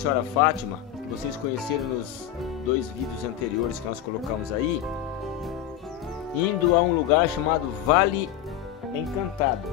senhora Fátima, que vocês conheceram nos dois vídeos anteriores que nós colocamos aí, indo a um lugar chamado Vale Encantado,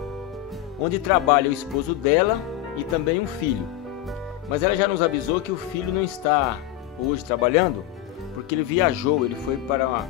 onde trabalha o esposo dela e também um filho. Mas ela já nos avisou que o filho não está hoje trabalhando, porque ele viajou, ele foi para uma,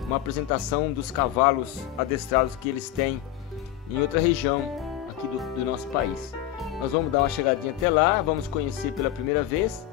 uma apresentação dos cavalos adestrados que eles têm em outra região aqui do, do nosso país. Nós vamos dar uma chegadinha até lá, vamos conhecer pela primeira vez.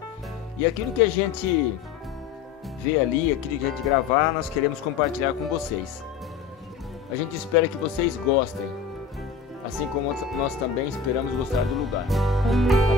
E aquilo que a gente vê ali, aquilo que a gente gravar, nós queremos compartilhar com vocês. A gente espera que vocês gostem, assim como nós também esperamos gostar do lugar. Tá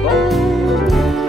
bom?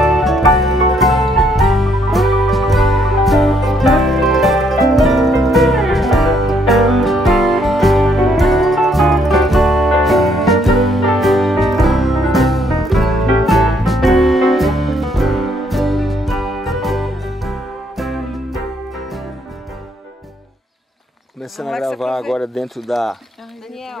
Começando a gravar agora dentro da. Daniel.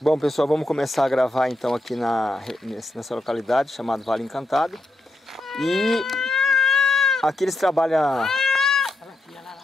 Bom pessoal, vamos começar a gravar então aqui na, nessa localidade chamada Vale Encantado. E aqui eles trabalham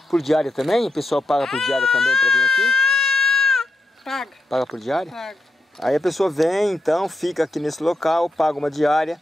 por diária também? O pessoal paga por diária também para vir aqui? Paga. Paga por diária? Paga. Aí a pessoa vem então, fica aqui nesse local, paga uma diária,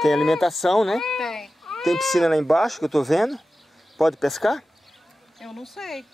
tem alimentação, né? Tem. Tem piscina lá embaixo que eu tô vendo. Pode pescar? Eu não sei.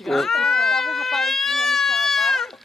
Eu- Tava o rapazinho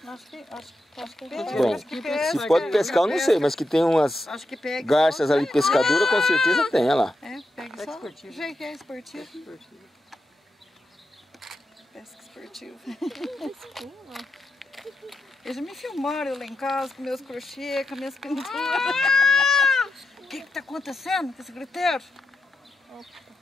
Acho que, acho, acho que Bom, acho que pesca. Se pode pescar eu não sei, mas que tem umas Acho que pega. garças ali pescadura com certeza tem, olha lá. É, pega só. esportivo. Gente, é esportivo. Pesca esportivo. Eles já me filmaram lá em casa com meus crochê, com minhas pinturas. O que que tá acontecendo com esse griteiro?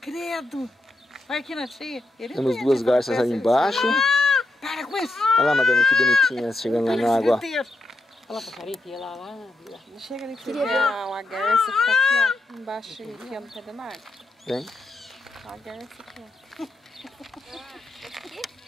Credo! Vai aqui na tia. Ele Temos duas garças ali embaixo. Para com isso! Olha lá, madame, que bonitinha chegando lá Olha na água. Olha a passarinho lá, lá na vila. Chega ali, Queria ver uma, uma garça que tá aqui, ó, embaixo aqui, ó, no pé da marca. Vem. Uma garça aqui, ó.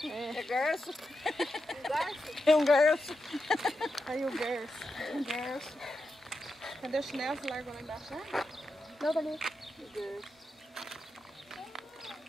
É garço. É um garço. Aí o garço. Um garço. Cadê o chinelo? Você largou lá embaixo? Ah, Não, tá ali.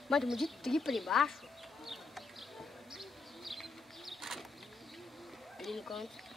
Mas tem um monte de tripa ali embaixo. Ali no canto.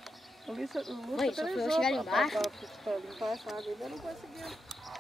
Mãe, eu chegar ali embaixo.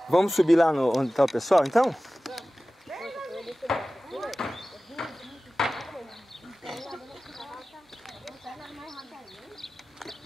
Vamos subir lá no, onde está o pessoal, então?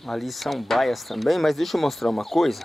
Ali são baias também, mas deixa eu mostrar uma coisa.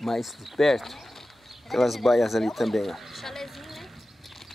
Mais de perto. Aquelas baias ali também, ó. Chalezinho, né?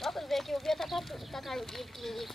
Ó, quando veio aqui, eu vi a tartaruguinha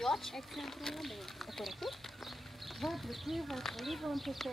no fiote. É que você entrou lá dentro. É por aqui? Vai por aqui, vai por ali, vamos por aqui.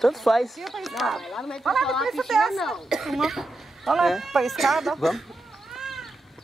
Tanto faz. Não, mas lá no meio do Olha lá, lá, depois piscina você não. Olha lá, É. pra escada. Vamos?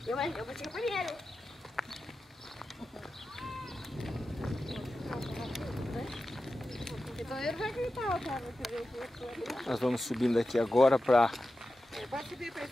Eu, eu vou chegar primeiro. Então ele vai gritar, cara. Nós vamos subindo aqui agora para Pode subir pra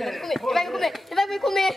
É, ele vai me comer, ele vai me comer, ele vai me comer.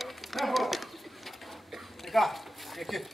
Vem cá, vem aqui.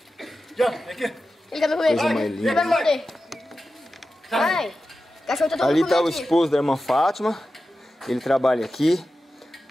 Jean, vem aqui. Ele vai me comer. Mais. Ele vai me morder. Vai. Ali tá o esposo da irmã Fátima. Ele trabalha aqui.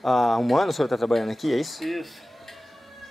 Há um ano o senhor está trabalhando aqui, é isso? Isso.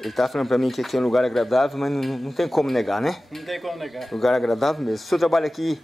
Ele está falando para mim que aqui é um lugar agradável, mas não, não tem como negar, né? Não tem como negar. Lugar agradável mesmo. O senhor trabalha aqui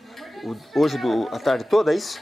hoje do, a tarde toda, é isso?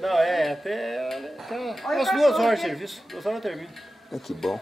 Não, é, até, até umas duas horas de serviço. Duas horas termina. Ah, que bom.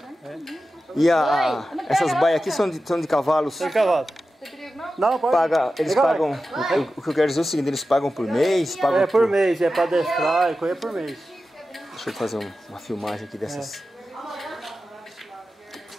E a, a- essas baias aqui são de, são de cavalos. Tem cavalo. Não, pode. Paga, eles Legal, pagam. O, o que eu quero dizer é o seguinte, eles pagam por mês, pagam É por mês, é pra adestrar, é coisa por mês. Deixa eu fazer um- uma filmagem aqui dessas.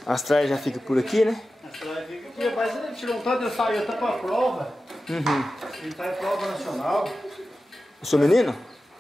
As traias já ficam por aqui, né? Aqui, Mas ele tirou um tanto de saiu até pra prova. Ele tá em prova nacional. O seu menino?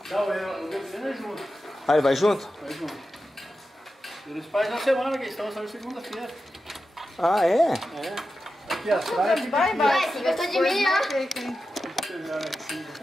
Não, é, o menino é junto. Ah, ele vai junto? Vai junto. Eles fazem na semana que estão, só na segunda-feira. Ah, é? É. Aqui atrás. Vai, vai. Vai, se gostou de mim, ó.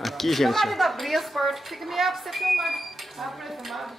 Aqui, gente. Pode abrir as portas, fica meio pra você filmar. Pra filmar.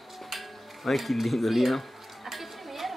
Olha que lindo ali, não? Aqui primeiro.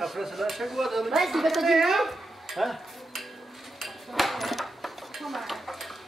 A França chegou a dando. Vai, se gostou de mim. Hã?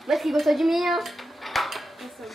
Vai, se gostou de mim, ó.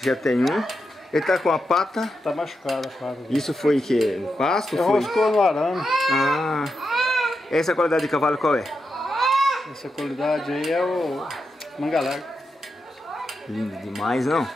Já tem um. Ele tá com a pata. Tá machucado a quadra. Isso foi que no pasto? Eu Foi? roscou no arame. Ah. Essa qualidade de cavalo qual é? Essa qualidade aí é o manga larga. Lindo demais, não?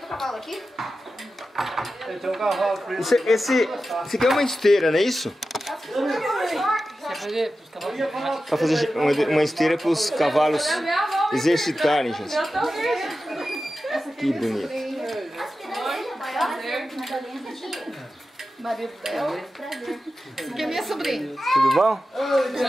Do cavalo aqui. Ele tem um cavalo preto. Esse, esse, esse aqui é uma esteira, não é isso? Quer fazer Pra fazer uma, uma esteira para os cavalos exercitarem, gente. Que bonito. Marido dela. Esse aqui é minha sobrinha. Tudo bom?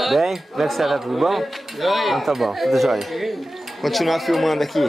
Bem? Como é que você tá? Tudo bom? Então tá bom, tudo jóia. Continuar filmando aqui.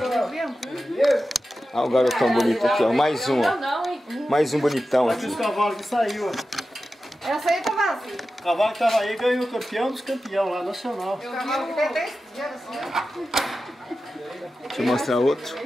Olha o garotão bonito aqui, ó. Mais um, ó. Mais um bonitão Aqui aqui. os cavalos que saiu. ó. Essa aí tá vazia. O cavalo que tava aí ganhou o campeão dos campeões lá, nacional. O cavalo que tem 10 dias assim. Deixa eu mostrar outro.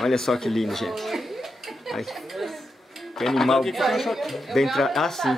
Olha só que lindo, gente. Ai, Que animal bem tra... Ah, sim.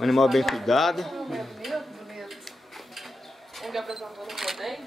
Um animal bem cuidado.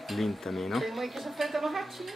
Lindo também, não? Tem mãe que já até no ratinho.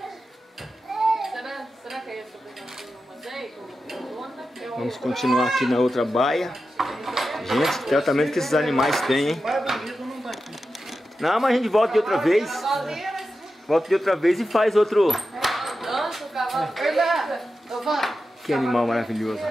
Será, será que é esse que Vamos continuar aqui na outra baia. Gente, que tratamento que esses animais têm, hein? Não mas a gente volta de outra vez. Volta de outra vez e faz outro. Que animal maravilhoso.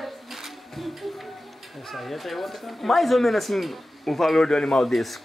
Mais ou menos assim o valor do animal desse.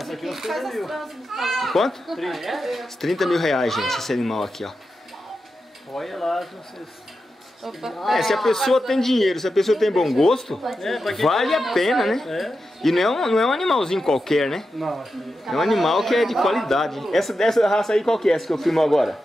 Essa aqui uns 30 mil. Quanto? 30. 30 mil reais, gente, esse animal aqui, ó. Olha lá, vocês. É, se a pessoa tem dinheiro, se a pessoa tem bom gosto, É, vale a pena, né? É? E não é um, não é um animalzinho qualquer, né? Não. É um animal que é de qualidade. Essa dessa raça aí, qual que é essa que eu filmo agora?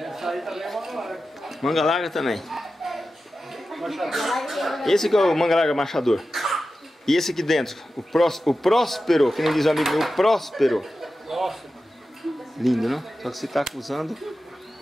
Essa aí também é uma larga. Manga larga também. Esse que é o manga larga machador. E esse aqui dentro, o, prós, o próspero, que nem diz o amigo meu, o próspero. Lindo, não? Só que você está acusando.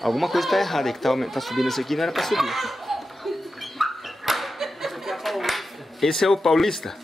Alguma coisa está errada aí, que tá, tá subindo esse aqui, não era para subir. Esse é o paulista?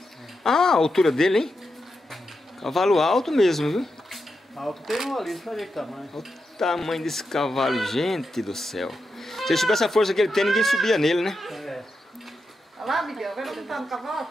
Ah, a altura dele, hein? Cavalo alto mesmo, viu? Alto tem um ali, você vai ver que tamanho. Olha o tamanho desse cavalo, gente do céu. Se ele tivesse a força que ele tem, ninguém subia nele, né? olha lá, Miguel, vai montar no cavalo?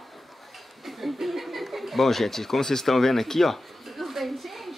Bom, gente, como vocês estão vendo aqui, ó, Os dentinhos,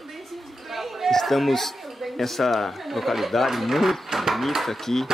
os dentinhos de creme. estamos nessa localidade muito bonita aqui.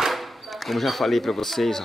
Como já falei pra vocês, ó,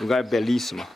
lugar belíssimo.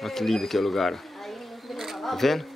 Olha que lindo que é o lugar, ó. Tá vendo?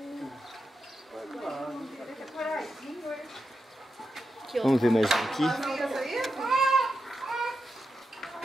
Vamos ver mais um aqui. Essa?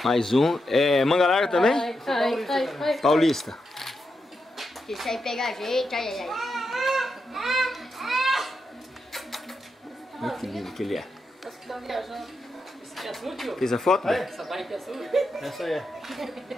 Mais um. É manga larga também? Ai, ai, ai, ai. Paulista. Deixa aí pegar a gente, ai, ai, ai. Olha que lindo que ele é. Esse aqui é? Fez a foto? Bé? Essa baia aqui é sua? Essa aí é.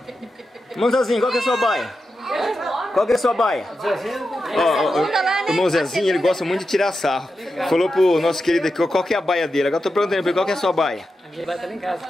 Irmão Zezinho, qual que é a sua baia? Qual que é a sua baia? Ó, ó, ó, o irmão Zezinho, ele gosta muito de tirar sarro. Falou pro nosso querido aqui, qual que é a baia dele? Agora eu tô perguntando pra ele, qual que é a sua baia? A minha baia tá lá em casa.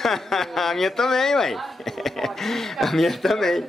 a minha também, ué. A minha também.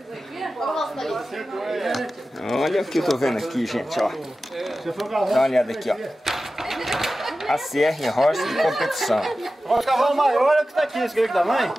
Olha o que eu tô vendo aqui, gente, ó. Dá uma olhada aqui, ó. A CR Horse de competição. O cavalo maior é o que tá aqui, esse aqui da mãe.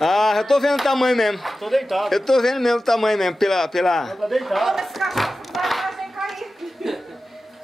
Ah, eu tô vendo o tamanho mesmo. Tô deitado. Eu tô vendo mesmo o tamanho mesmo, pela. pela... Tá deitado. Esse cachorro não vai cair.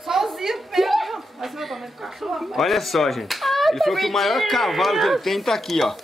Só o Zico mesmo? Mas você vai comer com cachorro? Olha só, gente. Ele falou que o maior cavalo que ele tem tá aqui, ó.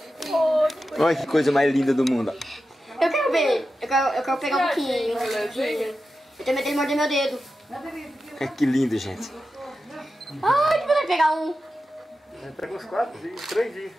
Olha que coisa mais linda do mundo. ó. Eu quero ver. Eu quero, eu quero pegar um pouquinho. um pouquinho. Eu tenho medo de morder meu dedo. É que lindo, gente. Ai, que vontade de pegar um. Pega uns quatro dias, três dias.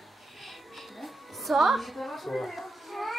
Só?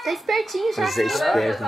Tá espertinho já. Mas é esperto mesmo.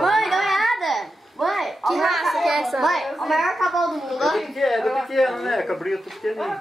Mãe, dá uma olhada. Mãe, que raça que é essa? Mãe, o maior cavalo do mundo. É do pequeno, é do pequeno, né? Cabrito pequenininho.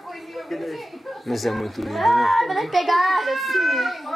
Mas é muito lindo, né? Ai, vai pegar.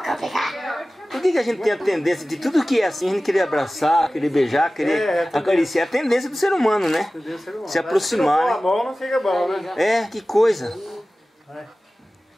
Quero pegar. Por que, que a gente tem a tendência de tudo que é assim, a gente querer abraçar, querer beijar, querer É, é acariciar? É a tendência do ser humano, né? Entendeu? Ser humano. Se aproximar, Mas né? não fica bom, né? É, que coisa.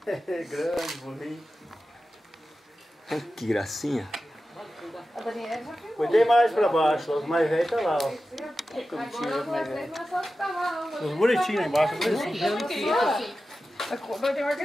É grande, bonito. Que gracinha. Cuidei mais pra baixo, os mais velhos tá lá, ó. Os bonitinhos lá embaixo, bonitinhos. Que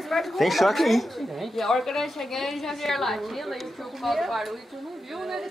você vai Tem choque aí. E a hora que nós chegamos, já latina e o tio Paulo parou e tio não viu, né?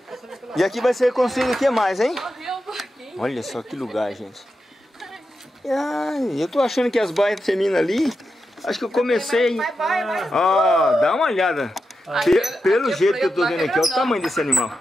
E aqui vai ser construído o que mais, hein? Um. Olha só que lugar, gente. Ai, eu tô achando que as baias terminam ali. Acho que eu comecei. vai, vai, vai. Ó, dá uma olhada. Pe- pelo jeito que eu lá vendo aqui, olha o tamanho desse animal.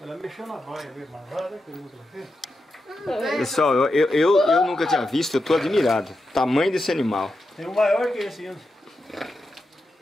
Ela mexeu na baia, lá, né? que. Pessoal, eu, eu, eu, eu nunca tinha visto, eu tô admirado. Tamanho desse animal. Tem um maior que esse ainda.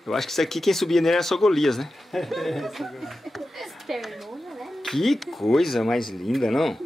Eu acho que isso aqui quem subia nele era só Golias, né? Né? Que coisa mais linda, não?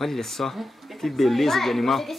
Olha só, que beleza de animal. É.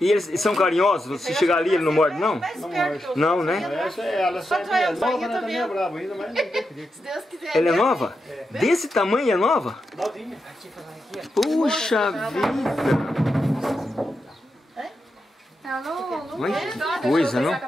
E eles são carinhosos? Se chegar ali, ele não morde, não? Não, né? Essa é ela, essa é a nova, né? Tá também. meio brava ainda, mas. Ela é nova? Desse tamanho é nova? Novinha. Puxa vida! Ela não, não Olha que coisa, não?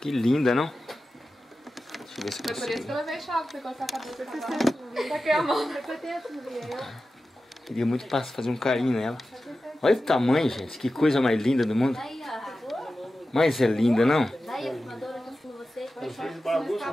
Que linda, não? Eu ver se eu Foi por isso que ela veio chave, ficou essa cabeça pra baixo. Tá aqui a mão. Queria muito pas- fazer um carinho nela. Olha o tamanho, gente. Que coisa mais linda do mundo. Mas é linda, não? Tá você. Eu vai. Deixa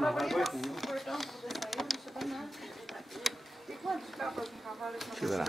eu ver lá.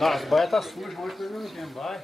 Não, as baias tá sujas, hoje pelo menos tem baia.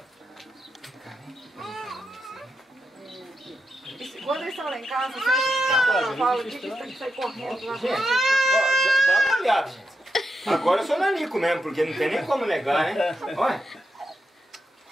Quando eles estão lá em casa, você que fala que tem que sair correndo lá. Ó, dá uma olhada, gente. Agora eu sou nanico mesmo, porque não tem nem como negar, né? Olha.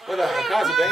Vou dar pra casa, bem?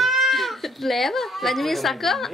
Leva? Vai dormir nessa cama?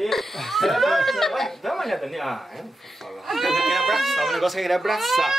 Vai, dá uma olhada nele. Ah, eu não vou falar. Eu quero abraçar, o negócio que eu queria abraçar.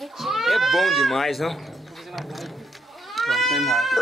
É bom demais, não?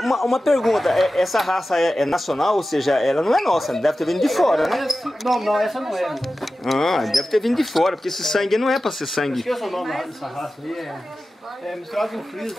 Uma, uma pergunta, é- essa raça é, é nacional, ou seja, ela não é nossa, deve ter vindo de fora, né? Não, não, essa não é. Ah, deve ter vindo de fora, porque esse sangue não é pra ser sangue. Esqueça o nome dessa raça aí. É, é misturado com né?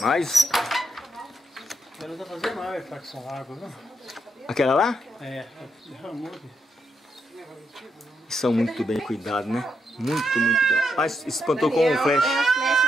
Mas, Ela tá fazendo mais facção água, né? aquela lá? É, derramou aqui. São muito bem cuidados, né? Muito, muito bem. Ah, es- espantou com o flash.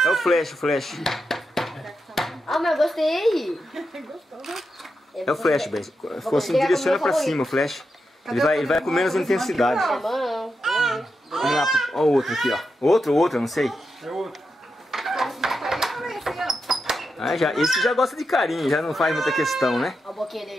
É o flash, o flash. Mas eu gostei. É o flash, bem. Fosse direciona pra cima o flash. Ele vai, ele vai com menos intensidade. Não. Vamos lá, ó o outro aqui, ó. Outro, outro, não sei. É outro. Ah, já, esse já gosta de carinho, já não faz muita questão, né?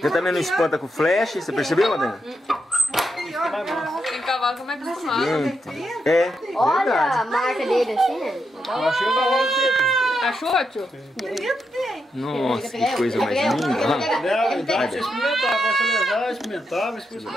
Já também não espanta com flash, você percebeu, Madena? Tem cavalo como é acostumado. Gente, é Olha a marca dele assim. Eu achei o cavalo dele. Achou, tio? Nossa, que coisa mais linda. ó. Dá, dá pra você experimentar, pode você levar, experimentar, levar.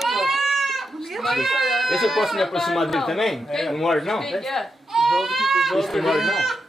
Esse eu posso me aproximar dele também? Não morde não? É? Não morde não?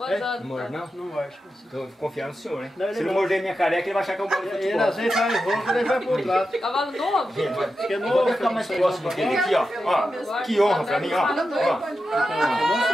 Quantos anos? Não morde não? Não vai. Então eu vou confiar no senhor, hein? Não, ele Se ele não. morder minha careca, ele vai achar que eu moro de Ele futebol. às vezes faz roupa, ele vai pro outro lado. Cavalo novo? Porque Eu não vou ficar mais próximo dele aqui, ó. ó. Que honra pra mim, ó. Vamos?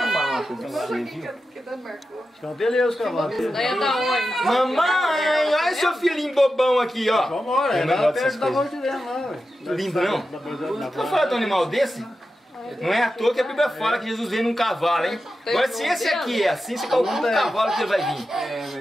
Então, beleza, os cavalos. Daí é da onde? Mamãe, olha seu filhinho bobão aqui, ó. Vambora, é Eu não lá perto da coisas. Monte Dentro, lá, ué. Lindo, não? Falar de um animal desse? Não é à toa que a Bíblia fala que Jesus veio num cavalo, hein? Agora, se esse aqui é assim, você calcula o cavalo que ele vai vir.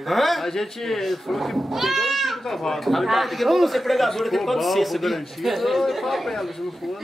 Hã? A gente falou que pegou o tio do cavalo. Rapaz, daqui a pouco eu vou ser pregador aqui Ficou por causa bom, de você, ficou sabia? garantido. Eu falo pra ela, se não for, eu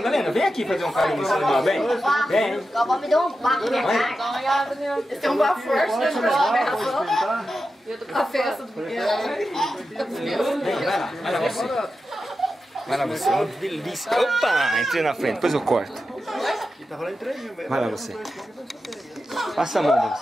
não eu não vem aqui fazer um carinho nesse animal, vem. Vem. O cavalo me deu um baco na cara. Tem uma força Pode de experimentar, bola. pode experimentar. A festa do Vem, vai lá, vai lá você. Vai lá você, uma delícia. Opa, entrei na frente, depois eu corto. E falando em 3 mil mesmo. Vai lá você. Passa a mão, Deus.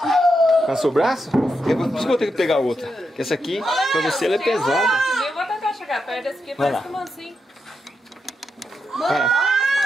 Cansou o braço? Eu por isso que eu vou ter que pegar outra. Porque essa aqui, pra você, ela é pesada. Eu vou tentar chegar perto desse aqui, Vai parece lá. que mansinho.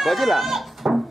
Pode ir lá.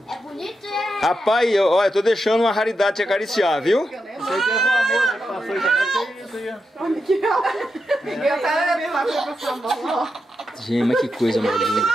É bonito, é. Rapaz, eu, ó, eu tô deixando uma raridade te acariciar, viu? Você teve uma moça que passou aí também, isso aí, ó. Miguel tá lá pra passar a mão, ó. Gente, mas que coisa mais linda.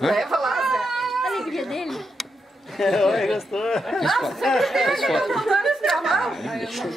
Leva lá, Zé. A alegria dele. Oi, gostou?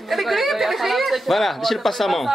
Ele grita, ele ri. Vai lá, deixa ele passar a mão.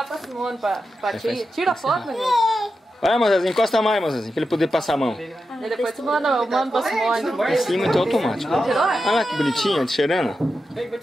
Tira a foto, meu Deus. Vai lá, Mozazinho, encosta mais, Mozazinho, pra ele poder passar a mão. E depois tu manda, eu mando pra Simone. Em cima, então, automático. Olha lá que bonitinho, de cheirando. Vem pra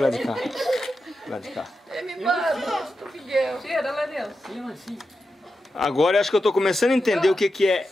lá de cá. Pra lá de cá. Me manda, Miguel. Tira lá dentro. Agora eu acho que eu tô começando a entender o que que é...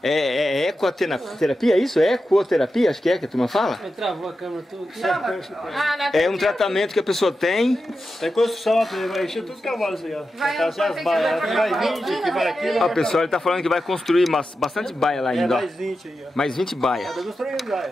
É, é ecoterapia, é isso? É ecoterapia, acho que é que a turma fala? Travou a câmera tudo. Ah, né? É um tratamento que a pessoa tem. Tem construção, vai encher tudo cavalo isso aí, ó. Vai fazer as baias. Vai 20, aqui vai aquilo. Ó, o pessoal ele tá falando que vai construir mas- bastante baia lá É ainda, ó. mais 20 aí, ó. Mais 20 baia. Tá construindo já, ó.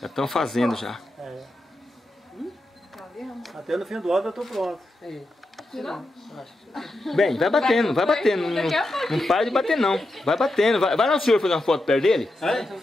Já estão fazendo já. Até no fim do ano eu tô pronto. Bem, vai batendo, vai batendo. Não, não para de bater não. Vai batendo. Vai, vai lá o senhor fazer uma foto perto dele?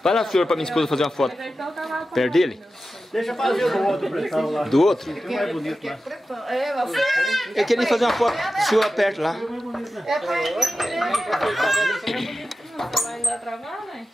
Vai lá o senhor pra minha esposa fazer uma foto perto dele? Deixa eu fazer o outro pretão lá. Do outro? Tem mais bonito lá. É, você. Eu queria fazer uma foto do senhor perto lá. É pra ele. Vai né?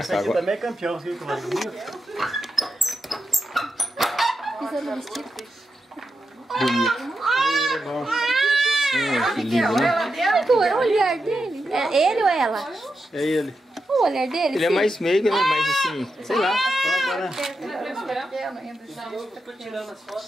Esse cá aqui agora. também é campeão, viu vai? Pisando no vestido. Bonito. Hum, que lindo, né? Qual é o olhar dele? É ele ou ela? É ele. O olhar dele? Ele é mais meigo, né? Mais assim, sei lá.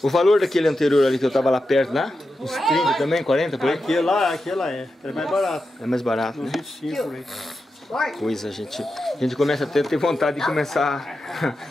O valor daquele anterior ali que eu tava lá perto lá, uns 30 também, 40 por aí, Aquele lá, aquele lá é. É mais barato. é mais barato, né? 25 por aí. Coisa, a gente, a gente começa até a ter vontade de começar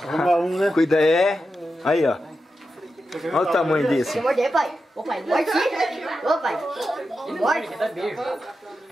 Arrumar um, né? Cuida, é. Aí, ó. Olha o tamanho desse. Quer morder, pai? Ô, pai, morde. Ô, pai. Morde.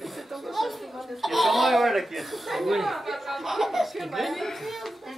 Esse é o maior daqui.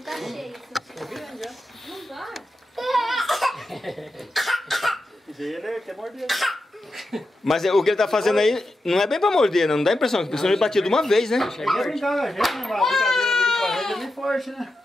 Tá cheio. Esse aí ele quer morder. Mas é, o que ele tá fazendo aí não é bem pra morder, não, não dá a impressão que a pessoa ele batia de uma vez, né? Ele quer brincar com a gente, né? Uma brincadeira dele com a gente é bem forte, né?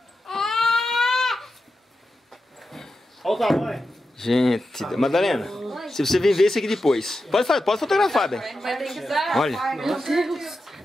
Olha o tamanho. Gente, Madalena, se você vir ver esse aqui depois, pode, pode fotografar, bem. Mas tem que dar. Olha.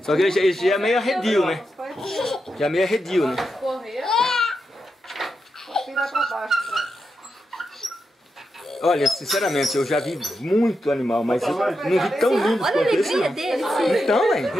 Só que ele já, ele já é meio arredio, né? Já é meio arredio, né? Olha, sinceramente, eu já vi muito animal, mas eu não vi tão lindo Olha a quanto esse, alegria dele. Então, velho.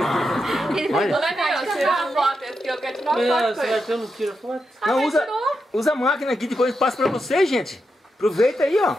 Olha. Aqui eu quero tirar foto. não tiro foto? Não, usa, usa a máquina aqui, depois eu passo pra vocês, gente. Aproveita aí, ó.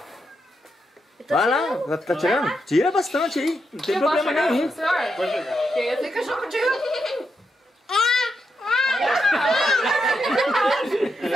Vai lá, vai- tá tirando? Tira bastante aí, não tem Eu problema chegar nenhum. esse Fica juntinho.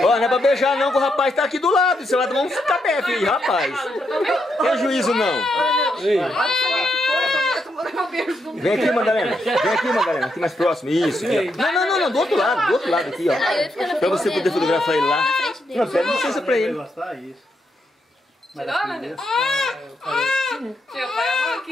Ó, não é pra beijar não, que o rapaz tá aqui do lado. Você vai tomar um tapé, filho, rapaz. Tem juízo não. Vem aqui, Madalena. Vem aqui, Madalena. Aqui mais próximo. Isso. Aqui. Não, não, não, não. Do outro lado. Do outro lado aqui, ó. Pra você poder fotografar ele lá. Não, pede licença pra Vai ele. gostar isso. Tirou, né, vai a mão aqui.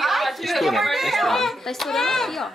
ó. Tá estourando aqui, ó.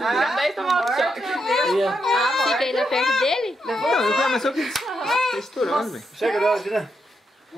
Acabei de tomar um choque. Fica lá perto dele. Não, eu quero, mas só que tá estourando, velho. Chega hora, né?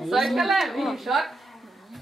Só que ela é vinho, choque.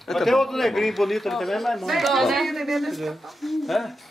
Mas tem outro negrinho bonito ali também, mas não. Né? É?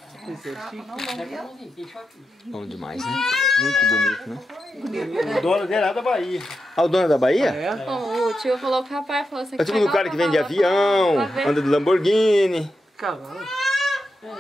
Bom demais, né? Muito bonito, né? O dono dele é lá da Bahia. Ah, o dono é da Bahia? Bom, o tio falou que o rapaz falou assim. É tipo do cara que vende avião, anda de Lamborghini. Cavalo. Cavalo,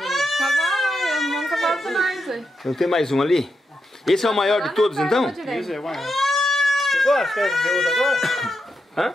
eu não cavalo pra nós, velho. Não tem mais um ali? Esse é o maior de todos, então? Isso é maior. Chegou? Você quer ver outro agora? Hã?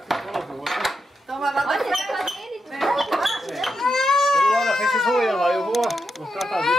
Eu vou lá na frente, eu lá. Eu vou mostrar pra ver.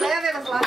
Leva elas lá.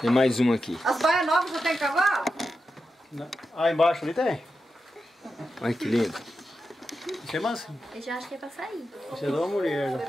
Tem mais um aqui. As baias novas já tem cavalo? Ah, embaixo ali tem. Olha que lindo. Isso é mansinho. Eu já acho que é pra sair. Isso é uma mulher. né?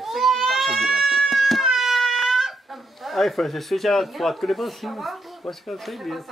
Aí, Francis, você já foto com ele mansinho. Pode ficar sem medo.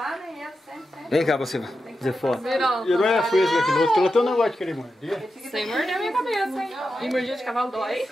Vem cá, você vai fazer foto. Virou. E não é fresco aqui, não, porque ela tem um negócio de querer morder. Sem morder minha cabeça, hein? E mordida de cavalo dói?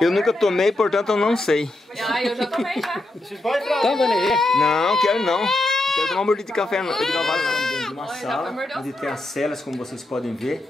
Eu nunca tomei, portanto eu não sei. Ah, eu já tomei já. Vocês vão entrar. Tá? Não, quero não. Não Quero tomar uma mordida de café, não. De cavalo, não. Dentro de uma sala o onde tem as celas, como vocês podem ver.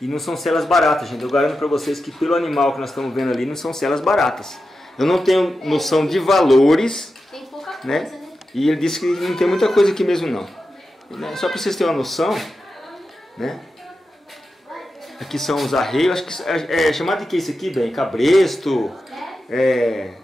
E não são celas baratas, gente. Eu garanto pra vocês que pelo animal que nós estamos vendo ali, não são celas baratas. Eu não tenho noção de valores, Tem pouca coisa, né? né? E ele disse que não tem muita coisa aqui mesmo, não. Né? Só pra vocês terem uma noção, né? Aqui são os arreios, acho que é, é chamado de que isso aqui, bem? Cabresto, é,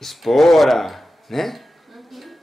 espora, né?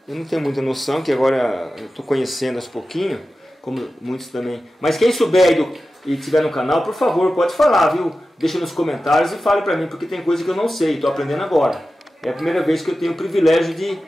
Eu não tenho muita noção, que agora eu tô conhecendo aos pouquinho, como muitos também. Mas quem souber e tiver no canal, por favor, pode falar, viu? Deixa nos comentários e fale pra mim, porque tem coisa que eu não sei, tô aprendendo agora. É a primeira vez que eu tenho o privilégio de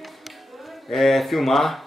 é, filmar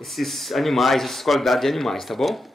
esses animais, essas qualidades de animais, tá bom?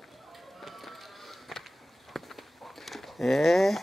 É.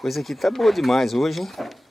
Coisa aqui tá boa demais hoje, hein? Renda.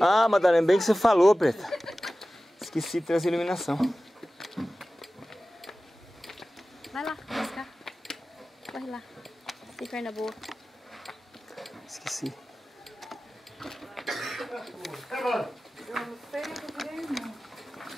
Ah, Madalena, bem que você falou, Preta. Esqueci de trazer iluminação. Vai lá, pescar. Corre lá. Tem perna boa. Esqueci.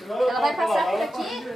Ela vai passar por aqui?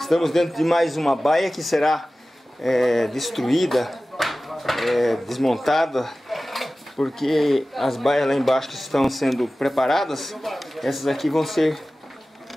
Estamos dentro de mais uma baia que será é, destruída, é, desmontada, porque as baias lá embaixo que estão sendo preparadas, essas aqui vão ser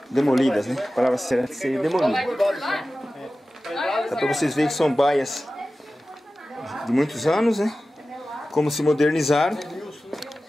demolidas, né? A palavra será ser demolida. Dá para vocês verem que são baias de muitos anos, né? Como se modernizaram.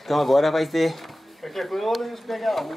Então agora vai ter Qualquer coisa, eu vou pegar um.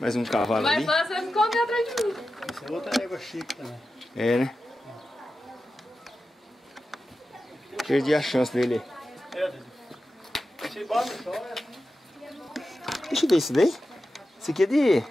mais um cavalo Mas ali. você me esconder atrás de mim. Essa é outra égua chique também. É, né? Perdi a chance dele. É, Dede. Esse bate só é Deixa eu ver isso daí. Isso aqui é de.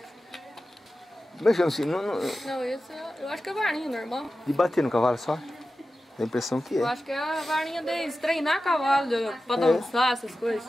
Como é que chama isso? Não, não, Não, isso é- eu acho que é varinha normal. de bater no cavalo só? Dá a impressão que Eu é. acho que é a varinha deles, treinar cavalo, de- pra dançar, essas coisas.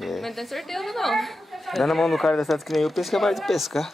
É. Mas não tenho certeza não. Dá na mão do cara dessa que nem eu, pensa que é vara de pescar.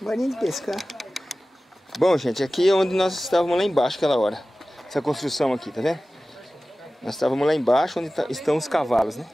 Varinha de pescar. Bom, gente, aqui é onde nós estávamos lá embaixo aquela hora. Essa construção aqui, tá vendo? Nós estávamos lá embaixo onde tá- estão os cavalos, né?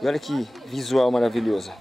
E olha que visual maravilhoso.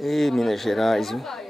Ê, Minas Gerais, viu? Né?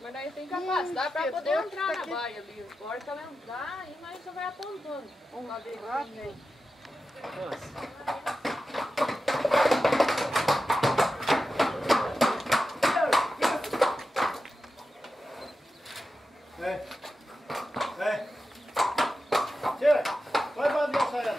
Mas daí tem capacidade pra poder entrar na baia ali. A hora que ela entrar, aí mais você vai apontando. Uma vez. É. É. Tira. Vai pra minha saia.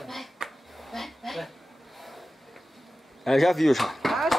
Ela já viu, já. Ah.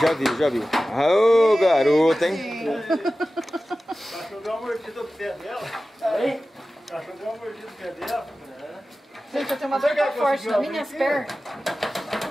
Já viu, já viu. Ô, garota, hein? Cachorro deu uma mordida no pé dela. Aí? Cachorro deu uma mordida no pé dela. Gente, eu tenho uma dor tão forte nas minhas pernas.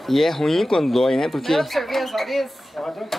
E é ruim quando dói, né? Porque observei as varizes.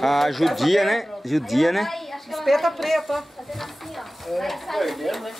a judia, né? Judia, né? Espeta preta, ó. Fazendo assim, ó. Vai sair.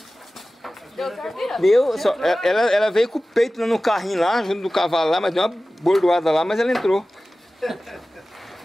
Deu só, ela, ela veio com o peito no carrinho lá, junto do cavalo lá, mas deu uma bordoada lá, mas ela entrou.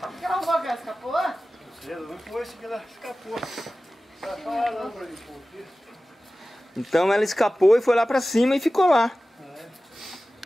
Aquela avó que escapou? Não foi isso que ela escapou. Tá falando pra mim, pô. Então ela escapou e foi lá pra cima e ficou lá.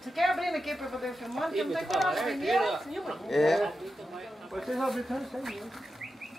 Você quer abrir aqui pra poder filmar? Porque não tem coragem primeiro. É. Depois vocês abrem tanto isso aí mesmo.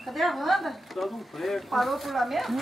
Cadê a Wanda? Dando um prego. Parou por lá mesmo?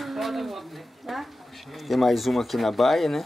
Tem mais uma aqui na baia, né?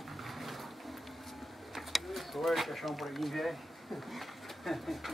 Sorte, achar um preguinho velho.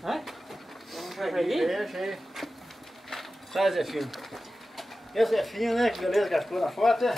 Hã? Achei. Sai, Zefinho. Esse é fino, né? Que beleza que ficou na foto, né?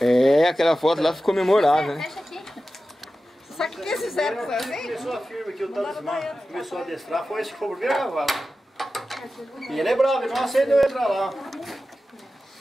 É, aquela foto lá ficou memorável, né? Fecha aqui. Sabe o que Quem fazem? Começou a firma aqui, o talismã, começou a adestrar, foi esse que foi o primeiro cavalo. E ele é bravo, ele não aceita eu entrar lá.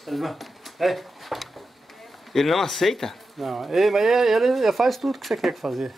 Talismã. É. Ele não aceita? Não, ele, mas ele, ele faz tudo que você quer fazer.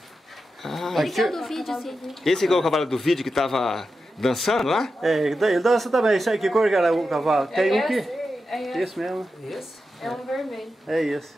Ele que é o do vídeo, sim. Esse que é o cavalo do vídeo que tava dançando lá? É, ele dança também. Isso aí, que cor que era o cavalo? Tem um que... É, Esse mesmo, Esse? é um vermelho. é esse.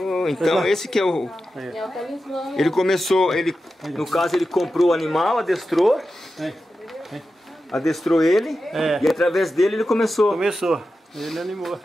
Oh, então esse que é o... É o talismã. Ele começou, ele, no caso ele comprou o animal, adestrou, É. adestrou ele É. e através dele ele começou. Começou, ele animou.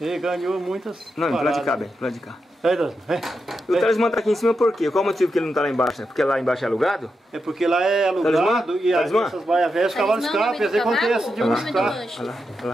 Ele ganhou muitas Não, pro lado de cá, paradas. bem, lado de cá. É. E o talismã tá aqui em cima por quê? Qual o motivo que ele não tá lá embaixo? Né? Porque lá embaixo é alugado? É porque lá é alugado Talismã? e as, Talismã? essas baias velhas, os cavalos Talismã, escapam. nome do Esse acontece de O nome do escapar. lanche.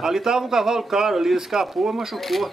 Ali tava um cavalo caro, ali escapou, machucou.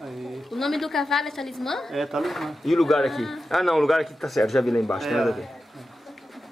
Aí, O nome do cavalo é talismã? é, talismã. E o lugar aqui? Ah não, o lugar aqui tá certo, já vi lá embaixo, tem É. nada a ver.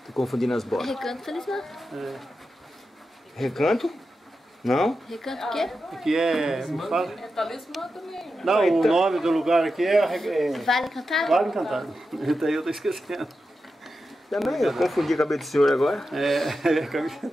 Tô confundindo as bolas. Recanto talismã. Recanto? Não? Recanto o quê? Aqui é. Me fala. É talismã também. Não, o nome do lugar aqui é. é Vale cantado? Vale Encantado. Daí eu tô esquecendo. Também, eu confundi a cabeça do senhor agora. É, é, camisa.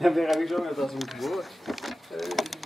É, minha camisa é uma taça muito boa. É.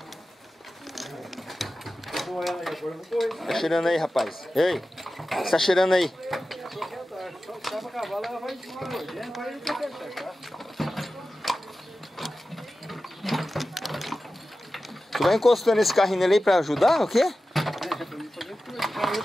Eu vou olhar aí, agora eu vou correr. Tá cheirando aí, rapaz. Ei, você tá cheirando aí. Só cavalo, ela vai de uma nojenta, vai ir pra cá. Tu vai encostando esse carrinho ali pra ajudar, o quê?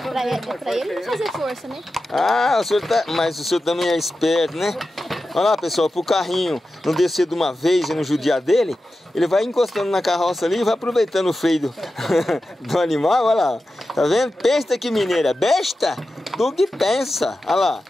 Pra ele, pra ele não fazer força, né? Ah, o senhor tá. Mas o senhor também é esperto, né? Olha lá, pessoal, pro carrinho não descer de uma vez e não judiar dele, ele vai encostando na carroça ali e vai aproveitando o freio do, do animal, olha lá. Tá vendo? Pensa que mineira, besta do que pensa. Olha lá.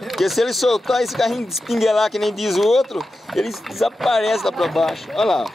Porque se ele soltar esse carrinho despinguelar que nem diz o outro, ele desaparece lá pra baixo. Olha lá.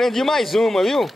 Prendi mais uma, viu? Ô,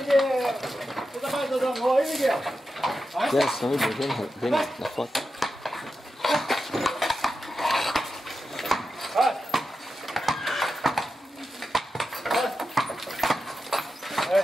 Miguel! Você tá mais dando nó aí, Miguel? Atenção, aí, bem, bem, bem na, na foto. Vai! Vai! É.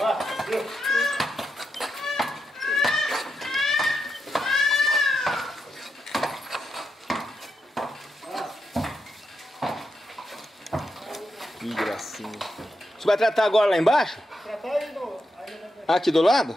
Vai, viu? Que gracinha. Você vai tratar agora lá embaixo? Aqui do lado?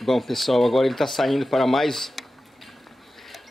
Bom, pessoal, agora ele está saindo para mais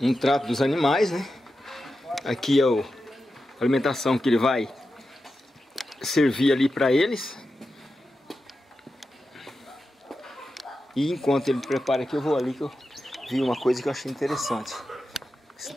um trato dos animais, né? Aqui é o, a alimentação que ele vai servir ali para eles. E enquanto ele prepara aqui, eu vou ali que eu vi uma coisa que eu achei interessante.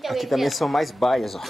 Aqui também são mais baias, ó.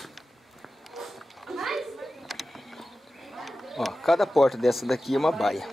Cada porta dessa daqui é uma baia.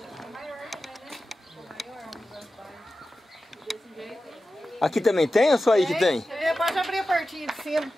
Aqui também tem ou só aí que tem? É, pode abrir a portinha de cima.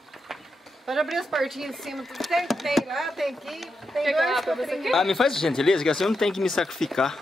Pode abrir as portinhas de cima. Tem, tem lá, tem aqui. Tem dois você. Ah, me faz gentileza, que assim eu não tenho que me sacrificar.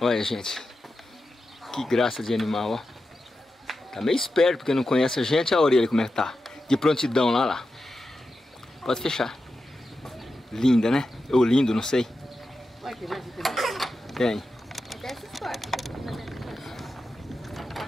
Olha, gente. Que graça de animal, ó. Tá meio esperto, porque não conhece a gente. Olha a orelha como é que tá. De prontidão lá, lá. Pode fechar. Linda, né? Ou lindo, não sei. Tem. Até essas portas.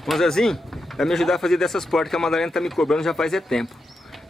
Mozazinho, vai me ajudar a fazer dessas portas que a Madalena tá me cobrando já faz é tempo.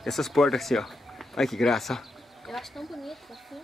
Essas portas assim, ó. Olha que graça, ó. Eu acho tão bonito assim.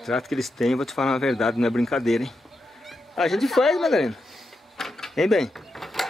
O trato que eles têm, eu vou te falar uma verdade, não é brincadeira, hein? A gente faz, Madalena. Hein, bem?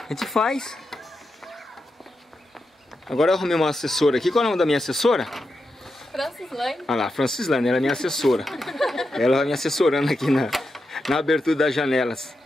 A gente faz. Agora eu arrumei uma assessora aqui. Qual é o nome da minha assessora? Francis Lane. Olha lá, Francis Lane, ela é minha assessora. Ela vai me assessorando aqui na, na abertura das janelas.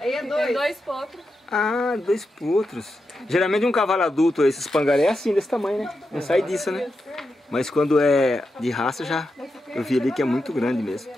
Aí é dois. Tem dois potros. Ah, dois potros. Geralmente um cavalo adulto, esses pangaré é assim, desse tamanho, né? Não sai disso, né? Mas quando é de raça já, eu vi ali que é muito grande mesmo.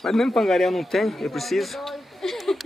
Mas mesmo pangaré eu não tenho, eu preciso.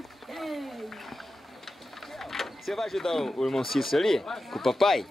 Você vai ajudar o irmão Cícero ali? Com o papai?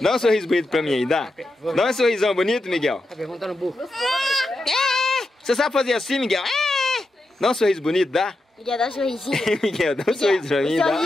Dá um sorriso bonito pra mim aí, dá? Dá um sorrisão bonito, Miguel. Tá perguntando burro. É! Você sabe fazer assim, Miguel? É! Dá um sorriso bonito, dá? Miguel, dá um sorrisinho. Miguel, dá um sorriso pra mim, dá?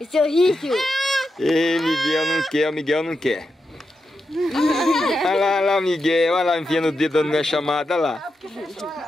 O sorriso. Ei, Miguel não quer, o Miguel não quer. Olha lá, olha lá o Miguel, olha lá enfiando o dedo na minha chamada, olha lá. Tá.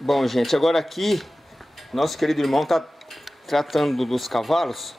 Bom, gente, agora aqui, nosso querido irmão tá tratando dos cavalos.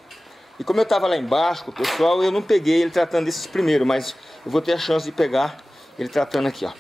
E como eu tava lá embaixo com o pessoal, eu não peguei ele tratando desses primeiro, mas eu vou ter a chance de pegar ele tratando aqui, ó.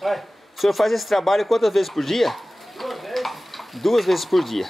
Vai, O senhor faz esse trabalho quantas vezes por dia? duas vezes, Duas vezes por dia.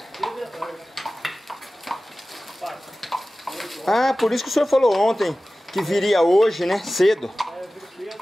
Ah, por isso que o senhor falou ontem que viria hoje, né? Cedo.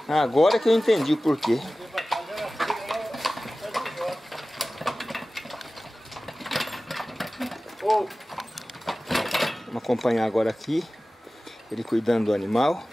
Ah, Agora que eu entendi o porquê. Vamos acompanhar agora aqui. Ele cuidando do animal.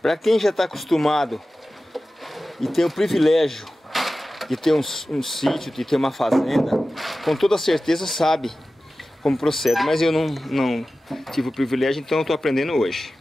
Para quem já está acostumado e tem o privilégio de ter um, um sítio, de ter uma fazenda, com toda certeza sabe como procede. Mas eu não, não tive o privilégio, então eu estou aprendendo hoje.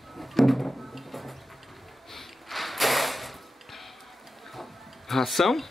Ração?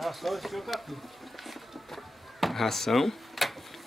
a ração é capim. ração.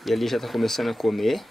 E ali já está começando a comer.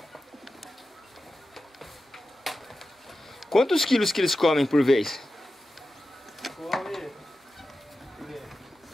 Quantos quilos que eles comem por vez? Come, é,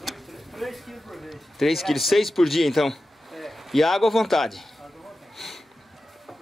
dois, três, três quilos por vez. 3 quilos, 6 por dia então. É. E água à vontade.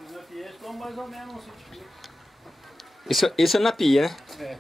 Os aqui, eles tomam mais ou menos uns 20 quilos. Isso, isso é na pia, né? É.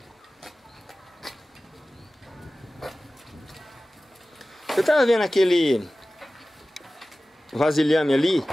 Eu tava vendo aquele vasilhame ali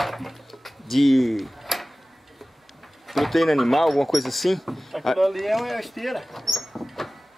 de proteína animal, alguma coisa assim. Aquilo ali é uma esteira.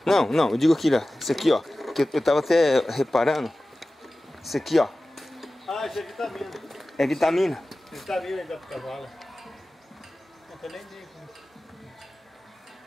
Não, não, eu digo aqui, ó. Isso aqui, ó. Que eu, eu tava até reparando. Isso aqui, ó. Ah, isso é vitamina. É vitamina. Vitamina ainda pro cavalo. Tem nem dica.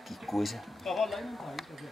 Que coisa. O cavalo aí não vai, tá vendo?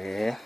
É.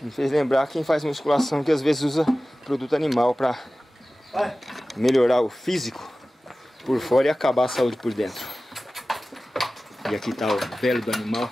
Me fez lembrar quem faz musculação que às vezes usa produto animal para melhorar o físico por fora e acabar a saúde por dentro. E aqui tá o velho do animal.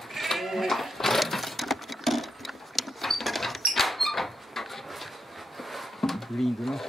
Lindo, né?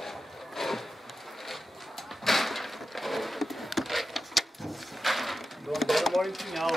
O dono dela mora em Pinhal.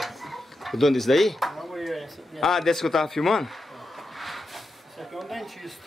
O dono desse daí? É Ah, desse que eu tava filmando? É um dentista.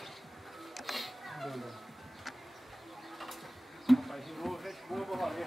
Rapaz, de novo, gente boa pra valer.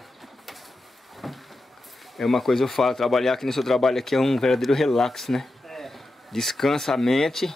É uma coisa eu falo, trabalhar aqui nesse seu trabalho aqui é um verdadeiro relax, né? É, Descansa a mente.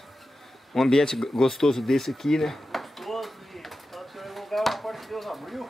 Um ambiente gostoso desse aqui, né? gostoso e tá, lugar uma porta que Deus abriu.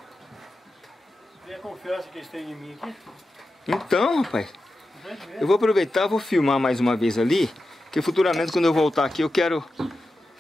A confiança que eles têm em mim aqui. Então, rapaz, eu vou aproveitar, vou filmar mais uma vez ali, que futuramente quando eu voltar aqui eu quero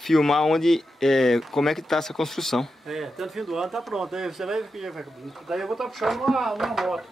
filmar onde, é, como é que tá essa construção. É, até no fim do ano tá pronto. Aí você vai ver que já vai. Daí eu vou estar puxando uma, uma moto.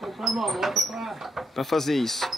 Comprando uma moto pra. Pra fazer isso.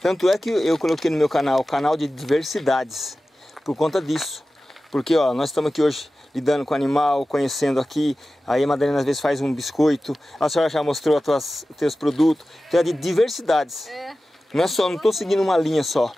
Tanto é que eu coloquei no meu canal, canal de diversidades, por conta disso. Porque ó, nós estamos aqui hoje lidando com animal, conhecendo aqui. Aí a Madalena às vezes faz um biscoito. A senhora já mostrou os teus produtos. Então é de diversidades. É. Não é só, não estou seguindo uma linha só.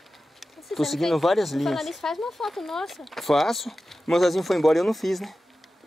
Não seguindo várias Falando linhas. faz uma foto nossa. Faço. O meu Zazinho foi embora e eu não fiz, né?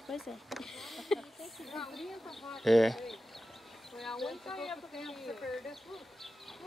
Pois é. É. Foi a única época que você perdeu tudo.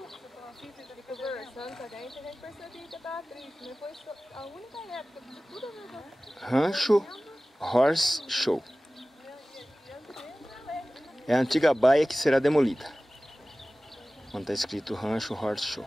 Você falou assim, você tá conversando com a gente, a gente percebia que eu tava triste. Mas foi a única época que tudo a Rancho Horse Show. É a antiga baia que será demolida. Onde está escrito Rancho Horse Show.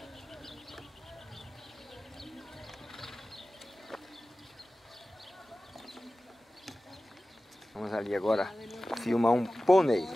Vamos ali agora filmar um pônei.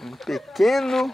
Um pequeno,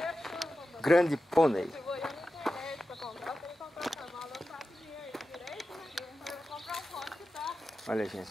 grande pônei. Olha, gente.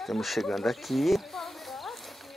Estamos chegando aqui.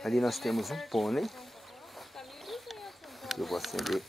Ali nós temos um pônei. Eu vou acender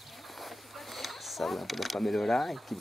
essa lâmpada para melhorar. Aqui.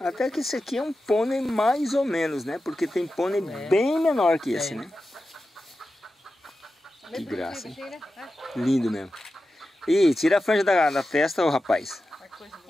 Até que esse aqui é um pônei mais ou menos, né? Porque tem pônei bem menor que esse, né? Que graça, hein? Lindo mesmo. Ih, tira a franja da, da testa, ô rapaz.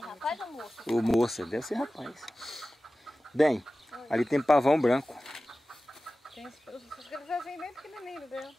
Rapaz ou moço? Ô moça, deve ser rapaz. Bem, ali tem pavão branco. Tem os, os, os grisalzinhos bem pequenininhos dela.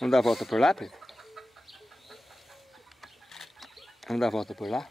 Vamos dar a volta por lá, Pedro? Vamos dar a volta por lá?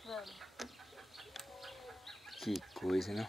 Que coisa, né?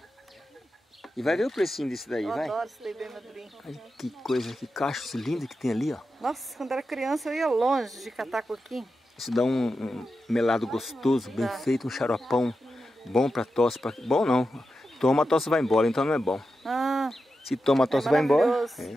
E vai ver o precinho desse daí, Eu vai. adoro esse daí bem madurinho. Que coisa, que cachos lindo que tem ali, ó. Nossa, quando era criança eu ia longe de catar coquinho. Isso dá um, um melado gostoso, bem feito, um xaropão bom pra tosse. Pra... Bom não, toma a tosse vai embora, então não é bom. Ah, Se toma a tosse vai embora. É.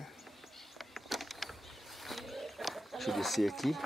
Deixa eu descer aqui.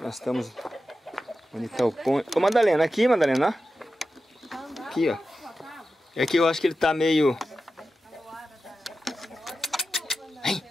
Nós estamos. Onde está o pão? Ô Madalena, aqui, Madalena. Aqui, ó. É que eu acho que ele tá meio. Vem.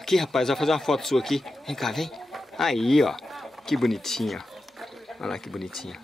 Aqui, rapaz, vai fazer uma foto sua aqui. Vem cá, vem. Aí, ó. Que bonitinho. ó. Olha lá que bonitinho.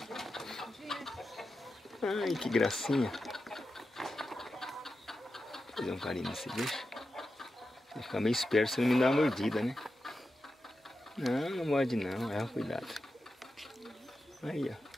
Ai, que gracinha. Vou fazer um carinho nesse bicho. Que ficar meio esperto se não me dar uma mordida, né? Não, não morde não, é cuidado. Aí, ó.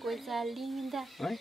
Coisa linda. Olha.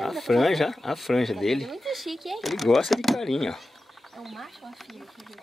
A franja, a franja criança. dele. Muito chique, hein? Ele gosta de carinho, ó. É um macho ou uma filha? Deixa eu ver.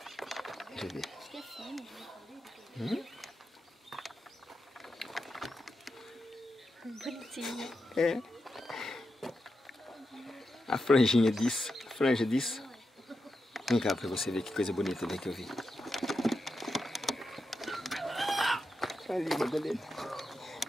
Deixa eu ver. Acho que é fêmea. Hum? Bonitinho. É. A franjinha disso, a franja disso. Vem cá pra você ver que coisa bonita daí que eu vi. Ali.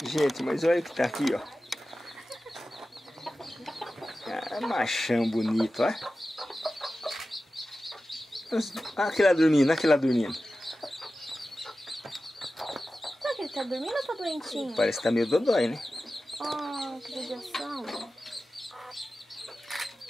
Gente, mas olha o que tá aqui, ó. Ah, machão bonito, ó. Ah, aquele lá dormindo, aquele lá dormindo. Será que ele tá dormindo ou tá doentinho? Parece que tá meio dodói, né? Ah, que judiação.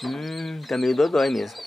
Hum, tá meio dodói mesmo.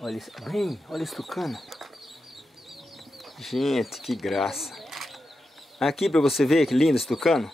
Olha isso. Bem, olha esse tucano. Gente, que graça. Aqui pra você ver que lindo esse tucano.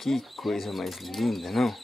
Que coisa mais linda, não?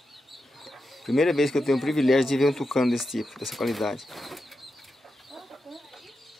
Primeira vez que eu tenho o privilégio de ver um tucano desse tipo, dessa qualidade.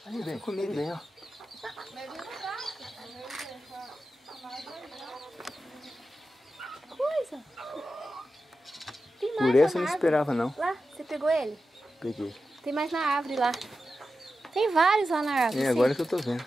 Ali, bem, comigo, bem, ó. Coisa. Tem mais Por essa eu não esperava, não. Lá, você pegou ele? Peguei. Tem mais na árvore lá. Tem vários lá na árvore. É sim. agora que eu tô vendo.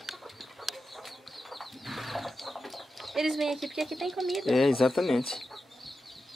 Eles vêm aqui porque aqui tem comida. É, exatamente.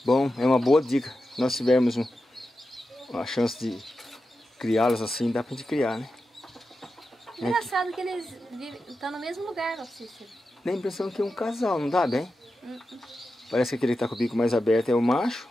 Bom, é uma boa dica. Se nós tivermos um- uma chance de criá-los assim, dá pra gente criar, né? Engraçado que eles estão no mesmo lugar, ó, Cícero. Dá a impressão que é um casal, não dá bem? Parece que aquele que tá com o bico mais aberto é o macho.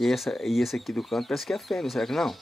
E, essa, e esse aqui do canto parece que é fêmea, será que não?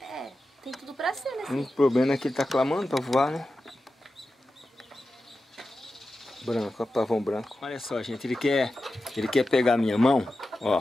É, tem tudo pra ser, né? O único problema é que ele tá clamando pra voar, né? Branco, ó, pavão branco. Olha só, gente, ele quer, ele quer pegar a minha mão, ó.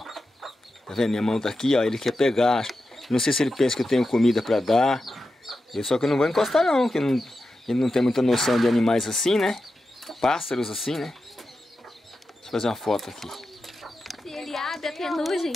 Tá vendo? Minha mão tá aqui, ó. Ele quer pegar. Não sei se ele pensa que eu tenho comida pra dar. Eu só que eu não vou encostar não, que não, ele não tem muita noção de animais assim, né? Pássaros assim, né? Deixa eu fazer uma foto aqui. Ele abre a penugem.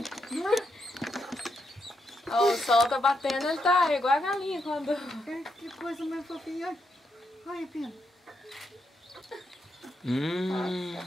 Ó, o sol tá batendo, ele tá igual a galinha quando. que coisa mais fofinha. Olha, Pina. Hum.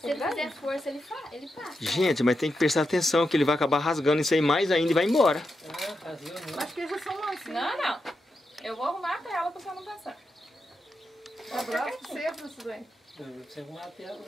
Se ele fizer força, ele, fa ele passa. Gente, mas tem que prestar atenção que ele vai acabar rasgando isso aí mais ainda e vai embora. Acho que eles já são mansinhos. Não, não. Eu vou arrumar a tela pra você não passar. Tá bravo você, Francisco? Você arrumar a tela.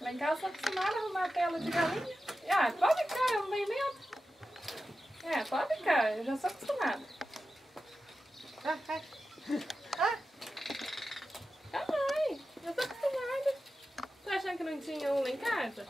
Lá em casa eu sou acostumada a arrumar a tela de galinha. Ah, pode ficar, eu não tenho medo. É, pode ficar, eu já sou acostumada. Ai, ai. Ai, já sou acostumada. Tá achando que não tinha um lá em casa?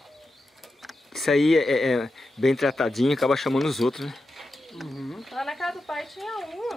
Isso aí é, é- é bem tratadinho, acaba chamando os outros, né? Lá na casa do pai tinha um.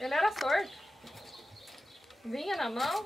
Ele era sordo. Vinha na mão.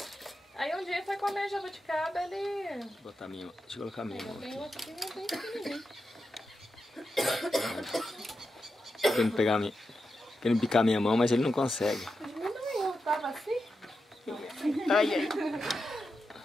Aí um dia foi comer jabuticaba, ele... Vou botar minha, deixa eu colocar a minha Eu mão aqui. não tem pequenininho. Querendo pegar minha, querendo picar minha mão, mas ele não consegue. Diminuiu, tava assim. Ai, ai.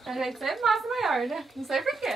A gente sempre mostra maior, né? Não sei porquê.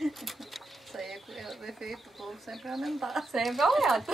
Isso aí é é o defeito do povo sempre aumentar. Sempre aumenta.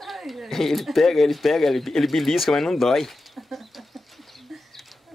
Ai, ai, Ele pega, ele pega, ele, ele belisca, mas não dói.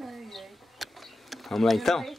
ai. Vamos lá então? Né?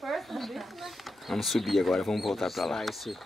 Vamos subir agora, vamos voltar pra lá. Esse,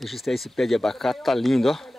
registrar esse pé de abacate, tá lindo, ó.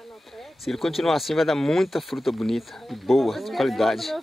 Se ele continuar assim, vai dar muita fruta bonita e boa, de qualidade.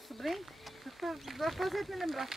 Vai fazer me lembrar.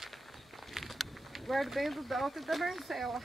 Guardo bem do Dalton e da Marcela.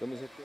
Vamos aqui.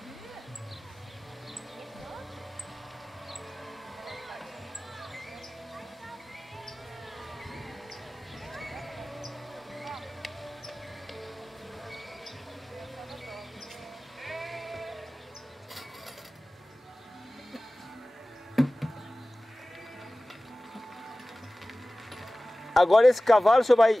Agora esse cavalo, o senhor vai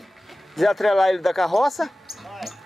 desatrelar ele da carroça?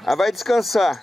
Aí vai descansar.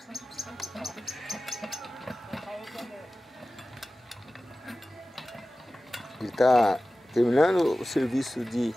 Está terminando o serviço de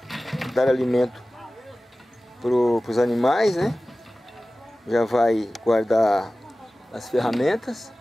dar alimento para os animais, né? Já vai guardar as ferramentas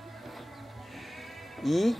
e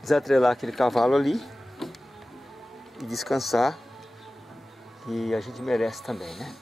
desatrelar aquele cavalo ali e descansar que a gente merece também, né?